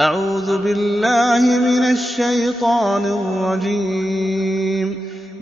أعوذ بالله من الشيطان الرجيم.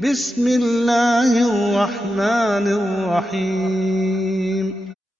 بسم الله الرحمن الرحيم.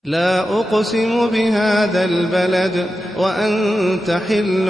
لا أقسم بهذا البلد وأنت حل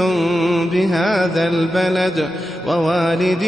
بهذا البلد ووالد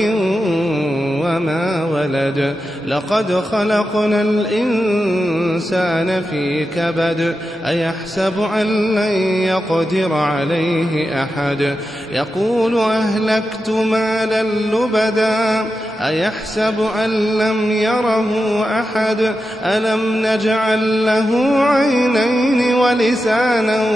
وما ولد. لقد خلقنا الإنسان في كبد. أيحسب أن لن يقدر عليه أحد. يقول أهلكت مالا لبدا. أيحسب أن لم يره أحد. ألم نجعل له عينين ولسانا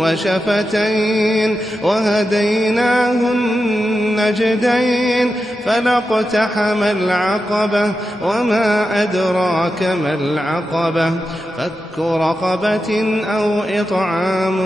وشفتين. وهديناه النجدين فلاقتحم العقبة وما أدراك ما العقبة فك رقبة أو إطعام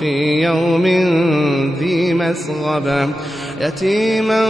في يوم ذي مسغبة يتيما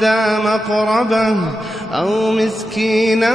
ذا مقربة أو مسكينا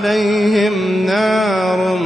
عليهم نار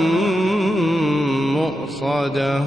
مؤصدة.